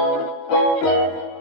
Música